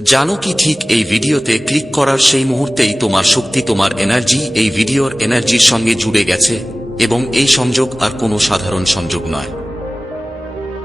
জানো কি ঠিক এই ভিডিওতে ক্লিক করার সেই মুহূর্তেই তোমার শক্তি, তোমার এনার্জি এই ভিডিওর এনার্জির সঙ্গে জুড়ে গেছে এবং এই সংযোগ আর কোনো সাধারণ সংযোগ নয়।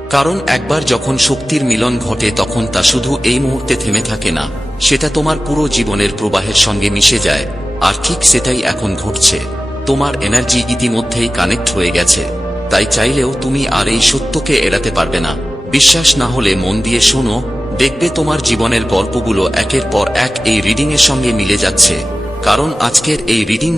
কারণ একবার যখন শক্তির মিলন ঘটে তখন তা শুধু এই মুহূর্তে থেমে থাকে না, সেটা তোমার পুরো জীবনের প্রবাহের সঙ্গে মিশে যায়, আর ঠিক সেটাই এখন ঘটছে। তোমার এনার্জি ইতিমধ্যেই কানেক্ট হয়ে গেছে। তাই চাইলেও তুমি আর এই সত্যকে এড়াতে পারবে না। বিশ্বাস না হলে মন দিয়ে শোনো দেখবে তোমার জীবনের গল্পগুলো একের পর এক এই রিডিং এর সঙ্গে মিলে যাচ্ছে। কারণ আজকের এই রিডিং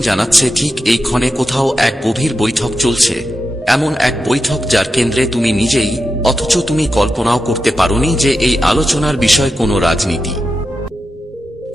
জানাচ্ছে ঠিক এই ক্ষণে কোথাও এক গভীর বৈঠক চলছে। এমন এক বৈঠক যার কেন্দ্রে তুমি নিজেই, অথচ তুমি কল্পনাও করতে পারোনি যে এই আলোচনার বিষয় কোনো রাজনীতি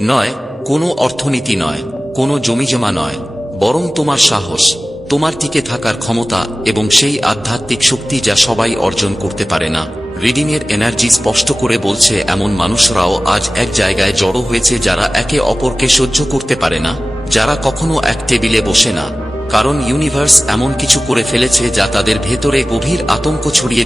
নয়, কোনো অর্থনীতি নয়, কোনো জমিজমা নয়, বরং তোমার সাহস, তোমার টিকে থাকার ক্ষমতা এবং সেই আধ্যাত্মিক শক্তি যা সবাই অর্জন করতে পারে না। রিডিং এর এনার্জি স্পষ্ট করে বলছে, এমন মানুষরাও আজ এক জায়গায় জড়ো হয়েছে যারা একে অপরকে সহ্য করতে পারে না, যারা কখনো এক টেবিলে বসে না। কারণ ইউনিভার্স এমন কিছু করে ফেলেছে যা তাদের ভেতরে গভীর আতঙ্ক ছড়িয়ে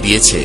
দিয়েছে।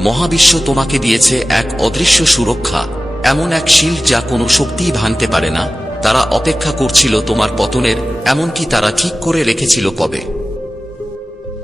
মহাবিশ্ব তোমাকে দিয়েছে এক অদৃশ্য সুরক্ষা, এমন এক শিল্ড যা কোনো শক্তিই ভাঙতে পারে না। তারা অপেক্ষা করছিল তোমার পতনের, এমনকি তারা ঠিক করে রেখেছিল কবে।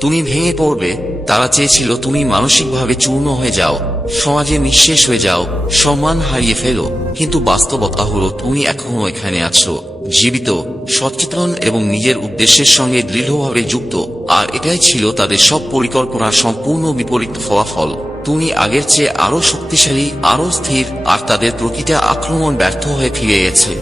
তুমি ভেঙে পড়বে, তারা চেয়েছিল তুমি মানসিকভাবে চূর্ণ হয়ে যাও, সমাজে নিঃশেষ হয়ে যাও, সম্মান হারিয়ে ফেলো, কিন্তু বাস্তবতা হলো তুমি এখনও এখানে আছো, জীবিত, সচেতন এবং নিজের উদ্দেশ্যের সঙ্গে দৃঢ়ভাবে যুক্ত, আর এটাই ছিল তাদের সব পরিকল্পনার সম্পূর্ণ বিপরীত ফলাফল। তুমি আগের চেয়ে আরও শক্তিশালী আরও স্থির, আর তাদের প্রতিটা আক্রমণ ব্যর্থ হয়ে ফিরে গেছে।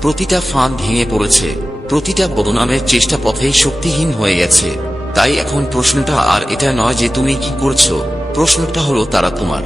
প্রতিটা ফাঁদ ভেঙে পড়েছে, প্রতিটা বদনামের চেষ্টা পথেই শক্তিহীন হয়ে গেছে। তাই এখন প্রশ্নটা আর এটা নয় যে তুমি কি করছ। প্রশ্নটা হলো তারা তোমার।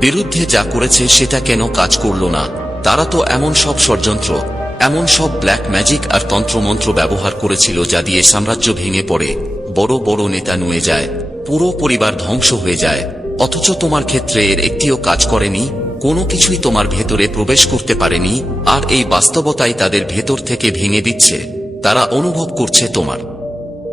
বিরুদ্ধে যা করেছে সেটা কেন কাজ করল না? তারা তো এমন সব ষড়যন্ত্র, এমন সব ব্ল্যাক ম্যাজিক আর তন্ত্রমন্ত্র ব্যবহার করেছিল যা দিয়ে সাম্রাজ্য ভেঙে পড়ে, বড় বড় নেতা নুয়ে যায়, পুরো পরিবার ধ্বংস হয়ে যায়। অথচ তোমার ক্ষেত্রে এর একটিও কাজ করেনি, কোনো কিছুই তোমার ভেতরে প্রবেশ করতে পারেনি, আর এই বাস্তবতাই তাদের ভেতর থেকে ভেঙে দিচ্ছে। তারা অনুভব করছে তোমার।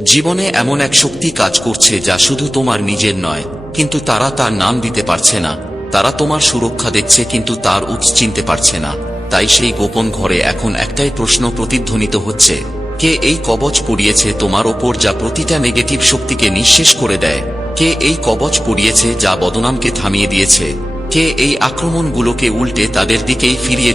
জীবনে এমন এক শক্তি কাজ করছে যা শুধু তোমার নিজের নয়, কিন্তু তারা তার নাম দিতে পারছে না। তারা তোমার সুরক্ষা দেখছে, কিন্তু তার উৎস চিনতে পারছে না। তাই সেই গোপন ঘরে এখন একটাই প্রশ্ন প্রতিধ্বনিত হচ্ছে। কে এই কবচ পড়িয়েছে তোমার ওপর যা প্রতিটা নেগেটিভ শক্তিকে নিঃশেষ করে দেয়? কে এই কবচ পড়িয়েছে যা বদনামকে থামিয়ে দিয়েছে? কে এই আক্রমণগুলোকে উল্টে তাদের দিকেই ফিরিয়ে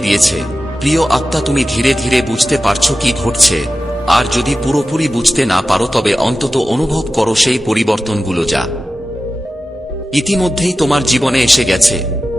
দিয়েছে? প্রিয় আত্মা, তুমি ধীরে ধীরে বুঝতে পারছ কি ঘটছে। আর যদি পুরোপুরি বুঝতে না পারো তবে অন্তত অনুভব করো সেই পরিবর্তনগুলো যা ইতিমধ্যেই তোমার জীবনে এসে গেছে,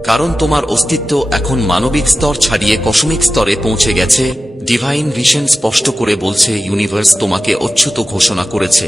কারণ তোমার অস্তিত্ব এখন মানবিক স্তর ছাড়িয়ে কসমিক স্তরে পৌঁছে গেছে ডিভাইন ভিশন স্পষ্ট করে বলছে ইউনিভার্স তোমাকে অচ্যুত ঘোষণা করেছে।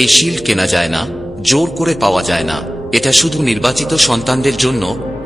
এই শিল্ড কেনা যায় না, জোর করে পাওয়া যায় না। এটা শুধু নির্বাচিত সন্তানদের জন্য,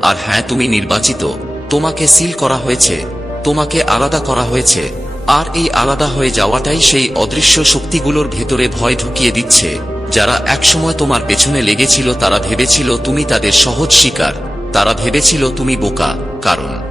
আর হ্যাঁ তুমি নির্বাচিত। তোমাকে সিল করা হয়েছে, তোমাকে আলাদা করা হয়েছে। আর এই আলাদা হয়ে যাওয়াটাই সেই অদৃশ্য শক্তিগুলোর ভেতরে ভয় ঢুকিয়ে দিচ্ছে। যারা একসময় তোমার পেছনে লেগেছিল, তারা ভেবেছিল তুমি তাদের সহজ শিকার। তারা ভেবেছিল তুমি বোকা, কারণ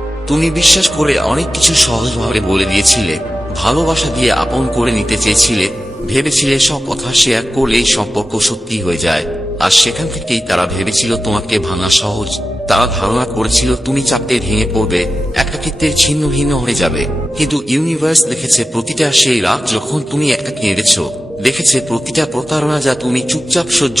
তুমি বিশ্বাস করে অনেক কিছু সহজভাবে বলে দিয়েছিলে, ভালোবাসা দিয়ে আপন করে নিতে চেয়েছিলে, ভেবেছিলে সব কথা শেয়ার করলেই সম্পর্ক সত্যি হয়ে যায়। আর সেখান থেকেই তারা ভেবেছিল তোমাকে ভাঙা সহজ তারা ধারণা করেছিল তুমি চাপতে ভেঙে পড়বে, একাকিত্বের ছিন্ন ভিন্ন হয়ে যাবে। কিন্তু ইউনিভার্স দেখেছে প্রতিটা সেই রাত যখন তুমি একাকি নেড়েছ দেখেছে প্রতিটা প্রতারণা যা তুমি চুপচাপ সহ্য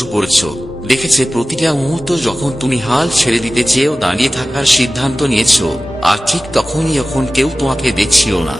করেছ। দেখেছে প্রতিটা মুহূর্ত যখন তুমি হাল ছেড়ে দিতে চেয়েও দাঁড়িয়ে থাকার সিদ্ধান্ত নিয়েছ, আর ঠিক তখনই যখন কেউ তোমাকে দেখছিল না।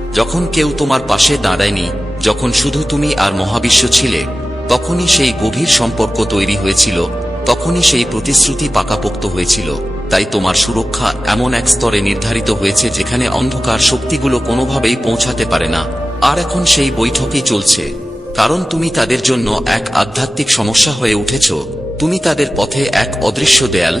যখন কেউ তোমার পাশে দাঁড়ায়নি, যখন শুধু তুমি আর মহাবিশ্ব ছিলে, তখনই সেই গভীর সম্পর্ক তৈরি হয়েছিল। তখনই সেই প্রতিশ্রুতি পাকাপোক্ত হয়েছিল, তাই তোমার সুরক্ষা এমন এক স্তরে নির্ধারিত হয়েছে যেখানে অন্ধকার শক্তিগুলো কোনোভাবেই পৌঁছাতে পারে না। আর এখন সেই বৈঠকই চলছে। কারণ তুমি তাদের জন্য এক আধ্যাত্মিক সমস্যা হয়ে উঠেছ। তুমি তাদের পথে এক অদৃশ্য দেয়াল,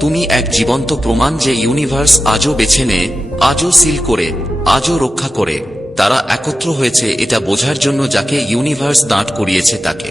তুমি এক জীবন্ত প্রমাণ যে ইউনিভার্স আজও বেছে নেয় আজও সিল করে, আজও রক্ষা করে। তারা একত্র হয়েছে এটা বোঝার জন্য যাকে ইউনিভার্স দাঁড় করিয়েছে তাকে।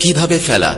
কীভাবে ফেলা?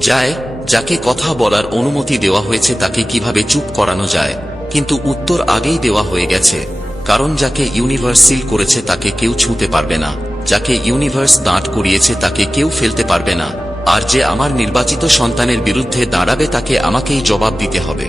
যায়, যাকে কথা বলার অনুমতি দেওয়া হয়েছে তাকে কীভাবে চুপ করানো যায়, কিন্তু উত্তর আগেই দেওয়া হয়ে গেছে। কারণ যাকে ইউনিভার্স সিল করেছে তাকে কেউ ছুঁতে পারবে না, যাকে ইউনিভার্স দাঁড় করিয়েছে তাকে কেউ ফেলতে পারবে না, আর যে আমার নির্বাচিত সন্তানের বিরুদ্ধে দাঁড়াবে তাকে আমাকেই জবাব দিতে হবে।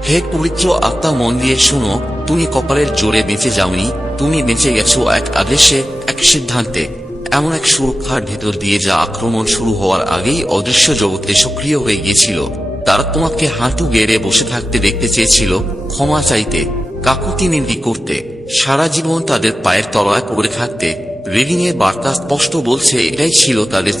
হে পবিত্র আত্মা, মন দিয়ে শুনো, তুমি কপালের জোরে বেঁচে যাওনি, তুমি বেঁচে গেছো এক আদেশে, এক সিদ্ধান্তে। এমন এক সুরক্ষার ভেতর দিয়ে যা আক্রমণ শুরু হওয়ার আগেই অদৃশ্য জগতে সক্রিয় হয়ে গিয়েছিল। তারা তোমাকে হাঁটু গেড়ে বসে থাকতে দেখতে চেয়েছিল, ক্ষমা চাইতে, কাকুতি নিন্দি করতে। সারা জীবন তাদের পায়ের তলায় পড়ে থাকতে রিডিং এর বার্তা স্পষ্ট বলছে, এটাই ছিল তাদের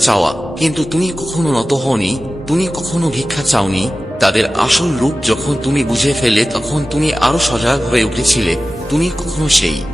চাওয়া। কিন্তু তুমি কখনো নত হওনি, তুমি কখনো ভিক্ষা চাওনি। তাদের আসল রূপ যখন তুমি বুঝে ফেলে, তখন তুমি আরও সজাগ হয়ে উঠেছিলে। তুমি কখনো সেই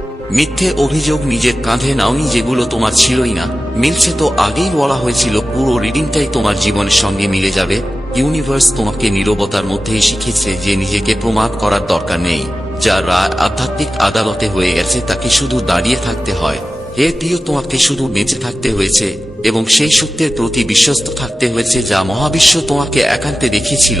মিথ্যে অভিযোগ নিজের কাঁধে নাওনি যেগুলো তোমার ছিলই না। মিলছে তো আগেই বলা হয়েছিল পুরো রিডিংটাই তোমার জীবনের সঙ্গে মিলে যাবে। ইউনিভার্স তোমাকে নীরবতার মধ্যেই শিখেছে যে নিজেকে প্রমাণ করার দরকার নেই। যা রায় আধ্যাত্মিক আদালতে হয়ে গেছে তাকে শুধু দাঁড়িয়ে থাকতে হয়। হে প্রিয় তোমাকে শুধু বেঁচে থাকতে হয়েছে এবং সেই সত্যের প্রতি বিশ্বস্ত থাকতে হয়েছে যা মহাবিশ্ব তোমাকে একান্তে দেখিয়েছিল।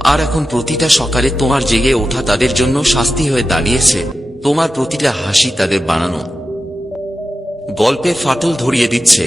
আর এখন প্রতিটা সকালে তোমার জেগে ওঠা তাদের জন্য শাস্তি হয়ে দাঁড়িয়েছে। তোমার প্রতিটা হাসি তাদের বানানো। গল্পে ফাটল ধরিয়ে দিচ্ছে,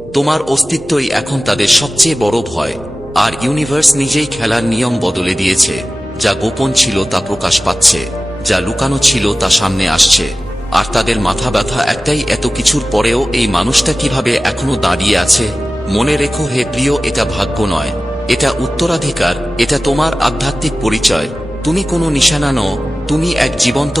তোমার অস্তিত্বই এখন তাদের সবচেয়ে বড় ভয়, আর ইউনিভার্স নিজেই খেলার নিয়ম বদলে দিয়েছে, যা গোপন ছিল তা প্রকাশ পাচ্ছে, যা লুকানো ছিল তা সামনে আসছে, আর তাদের মাথা ব্যথা একটাই এত কিছুর পরেও এই মানুষটা কীভাবে এখনও দাঁড়িয়ে আছে? মনে রেখো হে প্রিয়, এটা ভাগ্য নয়, এটা উত্তরাধিকার, এটা তোমার আধ্যাত্মিক পরিচয়। তুমি কোনো নিশানা নও, তুমি এক জীবন্ত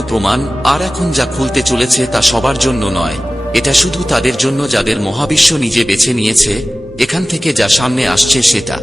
প্রমাণ, আর এখন যা খুলতে চলেছে তা সবার জন্য নয়। এটা শুধু তাদের জন্য যাদের মহাবিশ্ব নিজে বেছে নিয়েছে, এখান থেকে যা সামনে আসছে সেটা।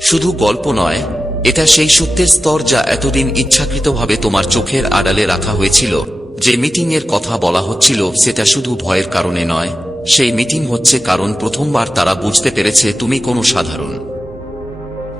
শুধু গল্প নয়, এটা সেই সত্যের স্তর যা এতদিন ইচ্ছাকৃতভাবে তোমার চোখের আড়ালে রাখা হয়েছিল, যে মিটিং এর কথা বলা হচ্ছিল, সেটা শুধু ভয়ের কারণে নয়। সেই মিটিং হচ্ছে কারণ প্রথমবার তারা বুঝতে পেরেছে তুমি কোনো সাধারণ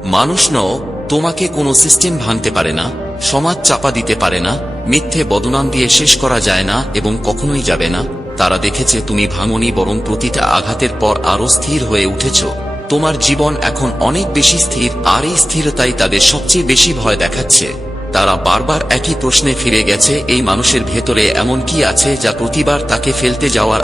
মানুষ নও তোমাকে কোনো সিস্টেম ভাঙতে পারে না, সমাজ চাপা দিতে পারে না, মিথ্যে বদনাম দিয়ে শেষ করা যায় না এবং কখনোই যাবে না। তারা দেখেছে তুমি ভাঙনি, বরং প্রতিটা আঘাতের পর আরও স্থির হয়ে উঠেছ। তোমার জীবন এখন অনেক বেশি স্থির, আর এই স্থিরতাই তাদের সবচেয়ে বেশি ভয় দেখাচ্ছে। তারা বারবার একই প্রশ্নে ফিরে গেছে, এই মানুষের ভেতরে এমন কি আছে যা প্রতিবার তাকে ফেলতে যাওয়ার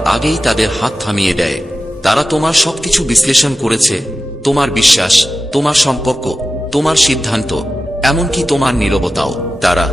আগেই তাদের হাত থামিয়ে দেয়। তারা তোমার সবকিছু বিশ্লেষণ করেছে। তোমার বিশ্বাস, তোমার সম্পর্ক তোমার সিদ্ধান্ত, এমনকি তোমার নীরবতাও। তারা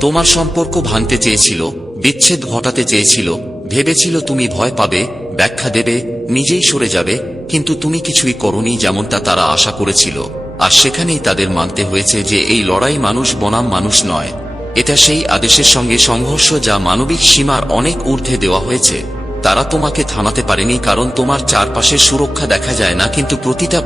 তোমার সম্পর্ক ভাঙতে চেয়েছিল, বিচ্ছেদ ঘটাতে চেয়েছিল, ভেবেছিল তুমি ভয় পাবে, ব্যাখ্যা দেবে, নিজেই সরে যাবে, কিন্তু তুমি কিছুই করনি যেমনটা তারা আশা করেছিল। আর সেখানেই তাদের মানতে হয়েছে যে এই লড়াই মানুষ বনাম মানুষ নয়। এটা সেই আদেশের সঙ্গে সংঘর্ষ যা মানবিক সীমার অনেক ঊর্ধ্বে দেওয়া হয়েছে। তারা তোমাকে থামাতে পারেনি কারণ তোমার চারপাশের সুরক্ষা দেখা যায় না, কিন্তু প্রতিটা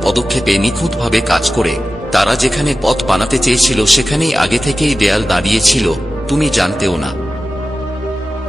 পদক্ষেপে নিখুঁতভাবে কাজ করে। তারা যেখানে পথ বানাতে চেয়েছিল, সেখানেই আগে থেকেই দেয়াল দাঁড়িয়েছিল। তুমি জানতেও না।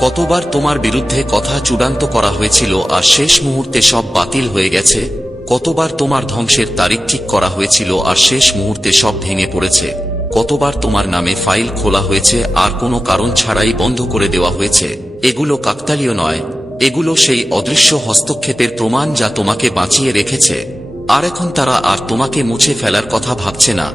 কতবার তোমার বিরুদ্ধে কথা চূড়ান্ত করা হয়েছিল আর শেষ মুহূর্তে সব বাতিল হয়ে গেছে? কতবার তোমার ধ্বংসের তারিখ ঠিক করা হয়েছিল আর শেষ মুহূর্তে সব ভেঙে পড়েছে? কতবার তোমার নামে ফাইল খোলা হয়েছে আর কোনো কারণ ছাড়াই বন্ধ করে দেওয়া হয়েছে? এগুলো কাকতালীয় নয়। এগুলো সেই অদৃশ্য হস্তক্ষেপের প্রমাণ যা তোমাকে বাঁচিয়ে রেখেছে। আর এখন তারা আর তোমাকে মুছে ফেলার কথা ভাবছে না,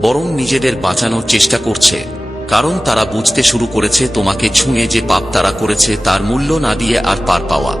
বরং নিজেদের বাঁচানোর চেষ্টা করছে। কারণ তারা বুঝতে শুরু করেছে তোমাকে ছুঁয়ে যে পাপ তারা করেছে তার মূল্য না দিয়ে আর পার পাওয়া।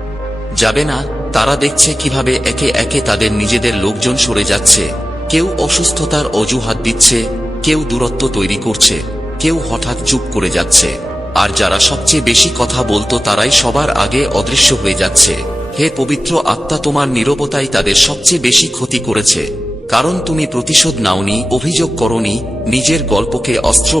যাবে না, তারা দেখছে কীভাবে একে একে তাদের নিজেদের লোকজন সরে যাচ্ছে। কেউ অসুস্থতার অজুহাত দিচ্ছে, কেউ দূরত্ব তৈরি করছে, কেউ হঠাৎ চুপ করে যাচ্ছে। আর যারা সবচেয়ে বেশি কথা বলতো তারাই সবার আগে অদৃশ্য হয়ে যাচ্ছে। হে পবিত্র আত্মা, তোমার নীরবতাই তাদের সবচেয়ে বেশি ক্ষতি করেছে। কারণ তুমি প্রতিশোধ নাওনি, অভিযোগ করনি, নিজের গল্পকে অস্ত্র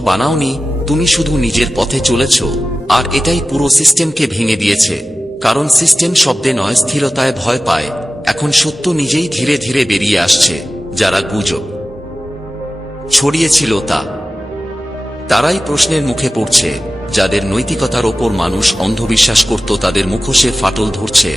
বানাওনি, তুমি শুধু নিজের পথে চলেছ। আর এটাই পুরো সিস্টেমকে ভেঙে দিয়েছে। কারণ সিস্টেম শব্দে নয়, স্থিরতায় ভয় পায়। এখন সত্য নিজেই ধীরে ধীরে বেরিয়ে আসছে, যারা গুজব ছড়িয়েছিল তা। তারাই প্রশ্নের মুখে পড়ছে, যাদের নৈতিকতার ওপর মানুষ অন্ধবিশ্বাস করত তাদের মুখোশে ফাটল ধরছে।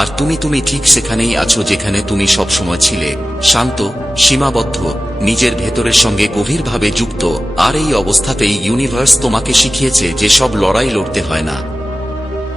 আর তুমি তুমি ঠিক সেখানেই আছো যেখানে তুমি সবসময় ছিলে, শান্ত, সীমাবদ্ধ, নিজের ভেতরের সঙ্গে গভীরভাবে যুক্ত, আর এই অবস্থাতেই ইউনিভার্স তোমাকে শিখিয়েছে যে সব লড়াই লড়তে হয় না।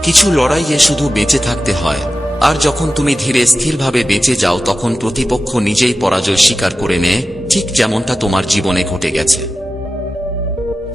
কিছু লড়াইয়ে শুধু বেঁচে থাকতে হয়, আর যখন তুমি ধীরে স্থিরভাবে বেঁচে যাও তখন প্রতিপক্ষ নিজেই পরাজয় স্বীকার করে নেয়, ঠিক যেমনটা তোমার জীবনে ঘটে গেছে।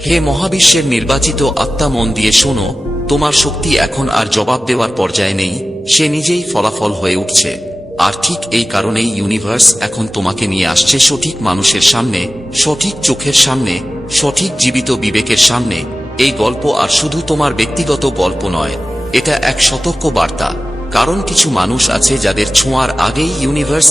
হে মহাবিশ্বের নির্বাচিত আত্মা মন দিয়ে শোনো, তোমার শক্তি এখন আর জবাব দেওয়ার পর্যায়ে নেই, সে নিজেই ফলাফল হয়ে উঠছে। আর ঠিক এই কারণেই ইউনিভার্স এখন তোমাকে নিয়ে আসছে সঠিক মানুষের সামনে, সঠিক চোখের সামনে, সঠিক জীবিত বিবেকের সামনে। এই গল্প আর শুধু তোমার ব্যক্তিগত গল্প নয়, এটা এক সতর্ক বার্তা। কারণ কিছু মানুষ আছে যাদের ছোঁয়ার আগেই ইউনিভার্স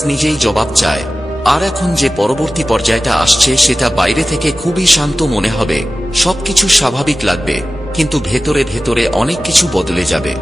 নিজেই জবাব চায়। আর এখন যে পরবর্তী পর্যায়টা আসছে, সেটা বাইরে থেকে খুবই শান্ত মনে হবে। সবকিছু স্বাভাবিক লাগবে, কিন্তু ভেতরে ভেতরে অনেক কিছু বদলে যাবে।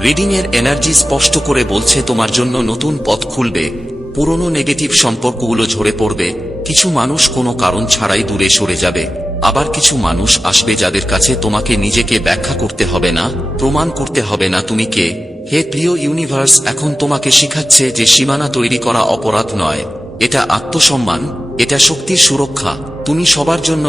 রিডিং এর এনার্জি স্পষ্ট করে বলছে, তোমার জন্য নতুন পথ খুলবে। পুরনো নেগেটিভ সম্পর্কগুলো ঝরে পড়বে। কিছু মানুষ কোনো কারণ ছাড়াই দূরে সরে যাবে। আবার কিছু মানুষ আসবে যাদের কাছে তোমাকে নিজেকে ব্যাখ্যা করতে হবে না, প্রমাণ করতে হবে না তুমি কে। হে প্রিয় ইউনিভার্স, এখন তোমাকে শিখাচ্ছে যে সীমানা তৈরি করা অপরাধ নয়। এটা আত্মসম্মান, এটা শক্তির সুরক্ষা। তুমি সবার জন্য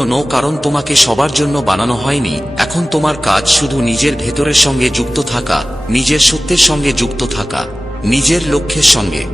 নও, কারণ তোমাকে সবার জন্য বানানো হয়নি। এখন তোমার কাজ শুধু নিজের ভেতরের সঙ্গে যুক্ত থাকা, নিজের সত্যের সঙ্গে যুক্ত থাকা, নিজের লক্ষ্যের সঙ্গে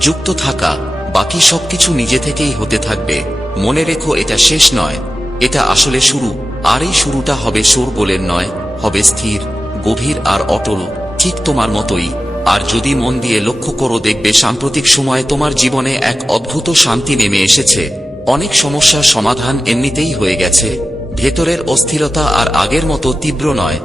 যুক্ত থাকা, বাকি সবকিছু নিজে থেকেই হতে থাকবে। মনে রেখো, এটা শেষ নয়। এটা আসলে শুরু। আর এই শুরুটা হবে শোরগোলের নয়, হবে স্থির। গভীর আর অটল, ঠিক তোমার মতোই। আর যদি মন দিয়ে লক্ষ্য করো, দেখবে সাম্প্রতিক সময়ে তোমার জীবনে এক অদ্ভুত শান্তি নেমে এসেছে। অনেক সমস্যার সমাধান এমনিতেই হয়ে গেছে। ভেতরের অস্থিরতা আর আগের মতো তীব্র নয়,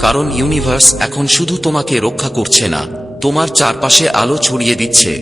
কারণ ইউনিভার্স এখন শুধু তোমাকে রক্ষা করছে না, তোমার চারপাশে আলো ছড়িয়ে দিচ্ছে।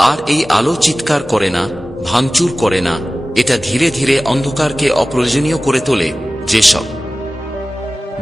আর এই আলো চিৎকার করে না, ভাঙচুর করে না, এটা ধীরে ধীরে অন্ধকারকে অপ্রয়োজনীয় করে তোলে, যেসব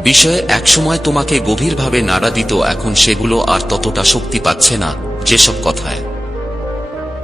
বিষয়ে একসময় তোমাকে গভীরভাবে নাড়া দিত, এখন সেগুলো আর ততটা শক্তি পাচ্ছে না, যেসব কথায়।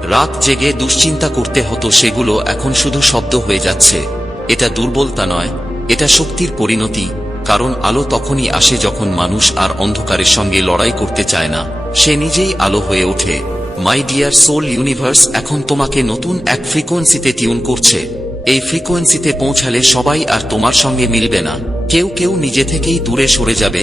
রাত জেগে দুশ্চিন্তা করতে হতো, সেগুলো এখন শুধু শব্দ হয়ে যাচ্ছে। এটা দুর্বলতা নয়, এটা শক্তির পরিণতি, কারণ আলো তখনই আসে যখন মানুষ আর অন্ধকারের সঙ্গে লড়াই করতে চায় না। সে নিজেই আলো হয়ে ওঠে। মাই ডিয়ার সোল ইউনিভার্স এখন তোমাকে নতুন এক ফ্রিকোয়েন্সিতে টিউন করছে। এই ফ্রিকোয়েন্সিতে পৌঁছালে সবাই আর তোমার সঙ্গে মিলবে না। কেউ কেউ নিজে থেকেই দূরে সরে যাবে,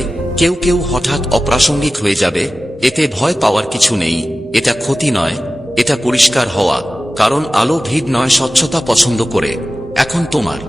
কেউ কেউ হঠাৎ অপ্রাসঙ্গিক হয়ে যাবে, এতে ভয় পাওয়ার কিছু নেই, এটা ক্ষতি নয়, এটা পরিষ্কার হওয়া, কারণ আলো ভিড় নয় স্বচ্ছতা পছন্দ করে, এখন তোমার।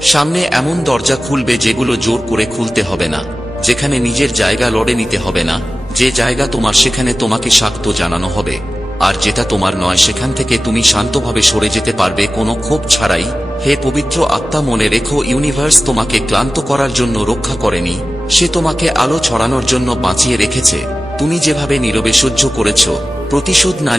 সামনে এমন দরজা খুলবে যেগুলো জোর করে খুলতে হবে না, যেখানে নিজের জায়গা লড়ে নিতে হবে না, যে জায়গা তোমার সেখানে তোমাকে স্বাগত জানানো হবে, আর যেটা তোমার নয় সেখান থেকে তুমি শান্তভাবে সরে যেতে পারবে কোনো ক্ষোভ ছাড়াই হে পবিত্র আত্মা, মনে রেখো ইউনিভার্স তোমাকে ক্লান্ত করার জন্য রক্ষা করেনি। সে তোমাকে আলো ছড়ানোর জন্য বাঁচিয়ে রেখেছে। তুমি যেভাবে নীরবে সহ্য করেছ, প্রতিশোধ না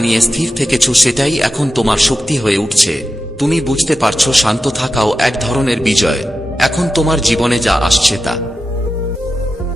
নিয়ে স্থির থেকেছ, সেটাই এখন তোমার শক্তি হয়ে উঠছে। তুমি বুঝতে পারছ, শান্ত থাকাও এক ধরনের বিজয়। এখন তোমার জীবনে যা আসছে তা।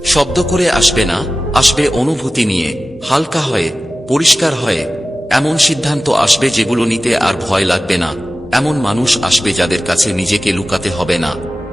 শব্দ করে আসবে না, আসবে অনুভূতি নিয়ে। হালকা হয়ে, পরিষ্কার হয়ে, এমন সিদ্ধান্ত আসবে যেগুলো নিতে আর ভয় লাগবে না। এমন মানুষ আসবে যাদের কাছে নিজেকে লুকাতে হবে না।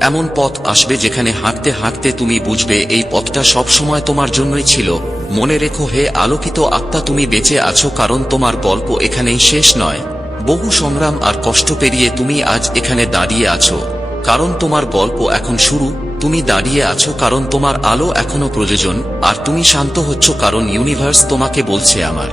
এমন পথ আসবে যেখানে হাঁটতে হাঁটতে তুমি বুঝবে এই পথটা সব সময় তোমার জন্যই ছিল। মনে রেখো হে আলোকিত আত্মা, তুমি বেঁচে আছো কারণ তোমার গল্প এখানেই শেষ নয়। বহু সংগ্রাম আর কষ্ট পেরিয়ে তুমি আজ এখানে দাঁড়িয়ে আছো। কারণ তোমার গল্প এখন শুরু, তুমি দাঁড়িয়ে আছো কারণ তোমার আলো এখনও প্রয়োজন, আর তুমি শান্ত হচ্ছ কারণ ইউনিভার্স তোমাকে বলছে আমার।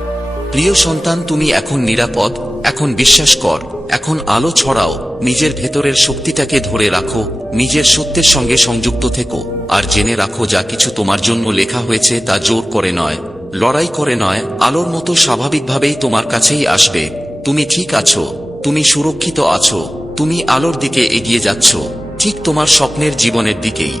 প্রিয় সন্তান, তুমি এখন নিরাপদ এখন বিশ্বাস কর, এখন আলো ছড়াও, নিজের ভেতরের শক্তিটাকে ধরে রাখো, নিজের সত্যের সঙ্গে সংযুক্ত থেকো, আর জেনে রাখো যা কিছু তোমার জন্য লেখা হয়েছে তা জোর করে নয়, লড়াই করে নয়, আলোর মতো স্বাভাবিকভাবেই তোমার কাছেই আসবে, তুমি ঠিক আছো, তুমি সুরক্ষিত আছো, তুমি আলোর দিকে এগিয়ে যাচ্ছ, ঠিক তোমার স্বপ্নের জীবনের দিকেই।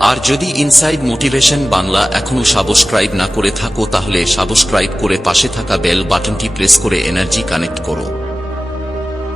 আর যদি ইনসাইড মোটিভেশন বাংলা এখনও সাবস্ক্রাইব না করে থাকো, তাহলে সাবস্ক্রাইব করে পাশে থাকা বেল বাটনটি প্রেস করে এনার্জি কানেক্ট করো।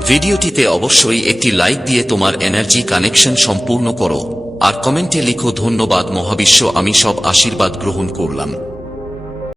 ভিডিওটিতে অবশ্যই একটি লাইক দিয়ে তোমার এনার্জি কানেকশন সম্পূর্ণ করো। আর কমেন্টে লিখো, ধন্যবাদ মহাবিশ্ব, আমি সব আশীর্বাদ গ্রহণ করলাম।